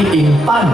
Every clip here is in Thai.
ให้เองปั้น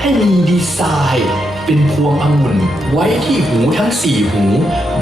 ให้มีดีไซน์ เป็นพวงองุ่นไว้ที่หูทั้งสี่หู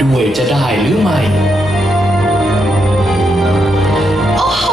ด้วยจะได้หรือไม่ โอ้โห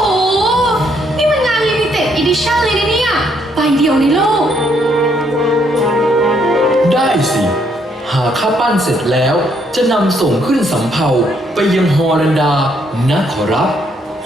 นี่มันงาน limited edition เลยนะเนี่ยใบเดียวในโลก ได้สิ หากข้าปั้นเสร็จแล้ว จะนำส่งขึ้นสำเภาไปยังฮอลันดานะขอรับ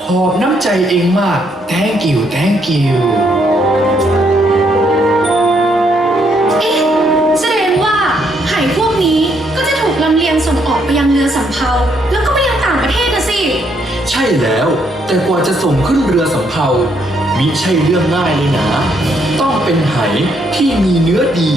ขอบน้ำใจเองมาก thank you thank you สำเภาแล้วก็ไปยังต่างประเทศนะสิ ใช่แล้ว แต่กว่าจะส่งขึ้นเรือสำเภามิใช่เรื่องง่ายเลยนะ ต้องเป็นไหที่มีเนื้อดี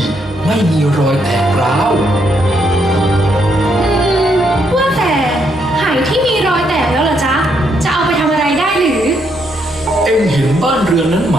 ไม่มีรอยแตกร้าวอืม ว่าแต่ไหที่มีรอยแตกแล้วเหรอจ๊ะ จะเอาไปทำอะไรได้หรือ เอ็งเห็นบ้านเรือนนั้นไหม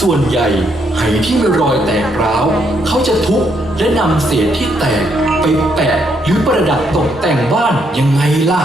ส่วนใหญ่ไหที่มีรอยแตกร้าวเขาจะทุบ และนำเศษที่แตกไปแปะหรือประดับตกแต่งบ้านยังไงล่ะ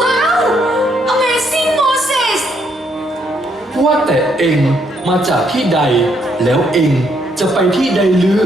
ว้าว Amazing Moses ว่าแต่เอ็งมาจากที่ใด แล้วเอ็งจะไปที่ใดลือ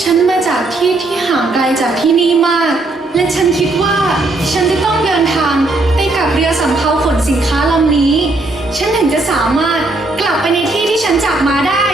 ฉันมาจากที่ที่ห่างไกลจากที่นี่มาก และฉันคิดว่าฉันจะต้องเดินทางไปกับเรือสำเภาขนสินค้าลำนี้ ฉันถึงจะสามารถกลับไปในที่ที่ฉั นจับมาได้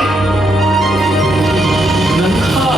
นั้นข้า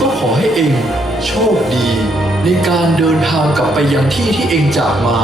ก็ขอให้เองโชคดี ในการเดินทางกลับไปยังที่ที่เองจากมา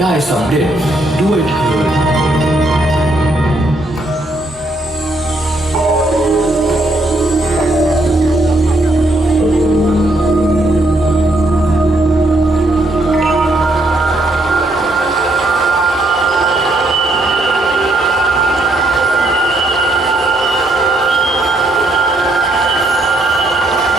ได้สำเร็จด้วย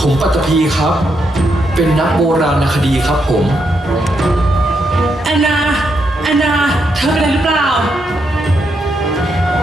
ผมปัตตภีครับ เป็นนักโบราณคดีครับผม แอนนาแอนนาเธอเป็นอะไรหรือเปล่า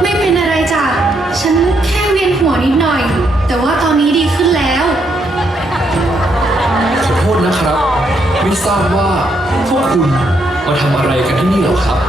ไม่เป็นอะไรจ้ะ ฉันแค่เวียนหัวนิดหน่อย แต่ว่าตอนนี้ดีขึ้นแล้ว ขอโทษนะครับ ไม่ทราบว่าพวกคุณมาทำอะไรกันที่นี่เหรอครับ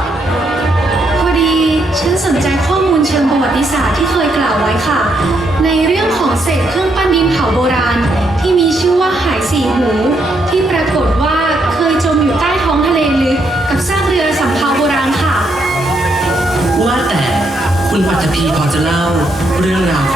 พอดีฉันสนใจข้อมู ลเชิงประวัติศาสตร์ที่เคยกล่าวไว้ค่ะ ในเรื่องของเศษเครื่องปั้นดินเผาโบราณ ที่มีชื่อว่าหายสี่หู ที่ปรากฏว่าเคยจมอยู่ใต้ท้องทะเลลึกกับซากเรือสำเภาโบราณค่ะ ว่าแต่คุณปัทภีพอจะเล่าเรื่องราว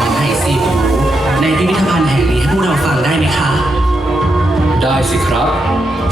สิครับ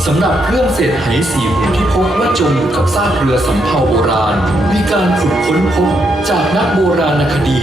สำหรับเครื่องเศษไหสีหูที่พบว่าจมอยู่กับซากเรือสำเภาโบราณ มีการขุดค้นพบจากนักโบราณคดี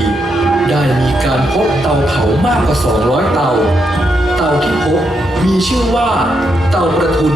ได้มีการพบเตาเผามากกว่า 200 เตา เตาที่พบมีชื่อว่า เตาประทุน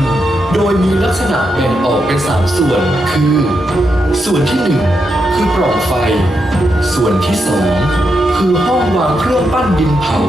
โดยมีลักษณะแบ่งออกเป็น3ส่วน คือ ส่วนที่1คือปล่องไฟ ส่วนที่2 คือห้องวางเครื่องปั้นดินเผา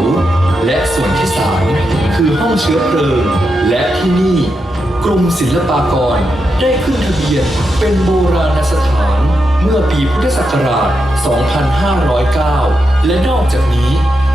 และส่วนที่3คือห้องเชื้อเพลิง และที่นี่ กรมศิลปากรได้ขึ้นทะเบียนเป็นโบราณสถานเมื่อปีพุทธศักราช 2509 และนอกจากนี้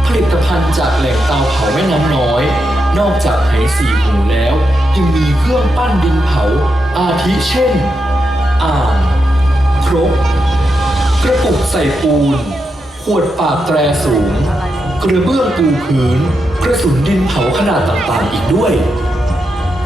ผลิตภัณฑ์จากแหล่งเตาเผาแม่น้ำน้อย นอกจากไหสีหูแล้วยังมีเครื่องปั้นดินเผา อาทิเช่น อ่าง ครก กระปุกใส่ปูน ขวดปากแตรสูง กระเบื้องปูพื้น กระสุนดินเผาขนาดต่างๆอีกด้วย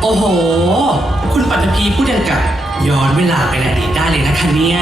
โอ้โห คุณปัทภีพูดอย่างกับ ย้อนเวลาไปในอดีตได้เลยนะคะเนี่ย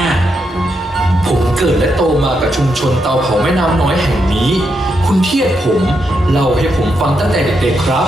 ผมเกิดและโตมากับชุมชนเตาเผาแม่น้ำน้อยแห่งนี้ คุณเทียดผมเล่าให้ผมฟังตั้งแต่เด็กๆครับ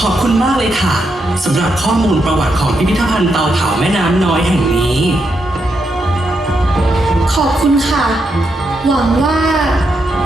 ขอบคุณมากเลยค่ะสำหรับข้อมูลประวัติของพิพิธภัณฑ์เตาเผาแม่น้ำน้อยแห่งนี้ ขอบคุณค่ะ หวังว่า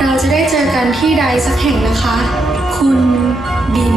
เราจะได้เจอกันที่ใดสักแห่งนะคะ คุณบิน